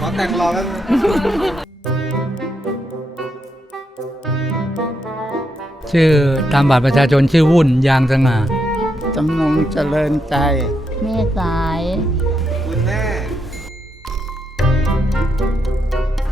ขอแต่งรอแล้วชื่อตามบัตรประชาชนชื่อวุ่นยางสง่าจำนงเจริญใจแม่สาย คุณแม่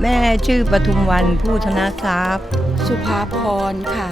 แม่ชื่อปทุมวันผู้ธนาทรัพย์ สุภาพรค่ะ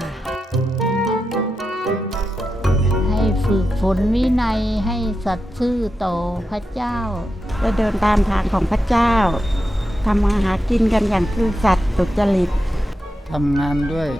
ให้ ฝึกฝนวินัยให้สัตย์ซื่อต่อพระเจ้าและเดินตามทางของพระเจ้าทำมาหากินกันอย่างซื่อสัตย์สุจริตทำงานด้วย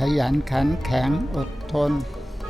ขยันขันแข็งอดทน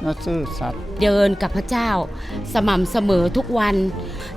และซื่อสัตย์เดินกับพระเจ้า สม่ำเสมอทุกวัน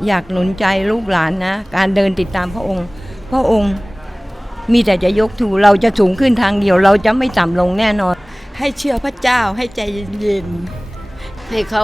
อยากหนุนใจลูกหลานนะ การเดินติดตามพระองค์ พระองค์มีแต่จะยกถูเราจะสูงขึ้นทางเดียว เราจะไม่ต่ำลงแน่นอน ให้เชื่อพระเจ้าให้ใจเย็น ให้เขา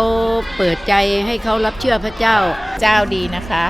เปิดใจให้เขารับเชื่อพระเจ้า เจ้าดีนะคะ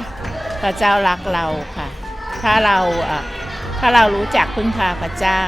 พระเจ้ารักเราค่ะ ถ้าเราอะถ้าเรารู้จักพึ่งพาพระเจ้า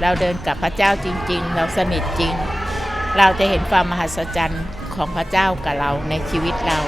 เราเดินกับพระเจ้าจริง ๆ เราสนิทจริง เราจะเห็นความมหัศจรรย์ของพระเจ้ากับเราในชีวิตเรา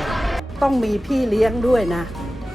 ต้องมีพี่เลี้ยงด้วยนะ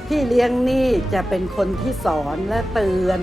พี่เลี้ยงนี่จะเป็นคนที่สอนและเตือน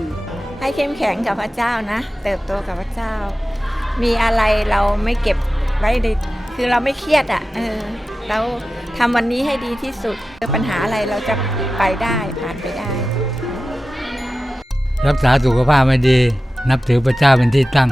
ให้เข้มแข็งกับพระเจ้านะ เติบโตกับพระเจ้า มีอะไรเราไม่เก็บไว้ใน คือเราไม่เครียดอะ่ะเออเราทำวันนี้ให้ดีที่สุดเจอปัญหาอะไรเราจะไปได้ผ่านไปได้ รักษาสุขภาพไม่ดี นับถือพระเจ้าเป็นที่ตั้ง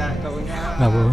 ได้ขอบคุณครับครับผม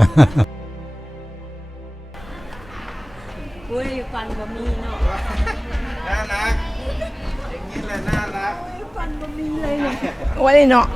อุ้ยฟันบะมีเนาะน่ารักอย่างนี้แหละน่ารักโอ้ยเนาะ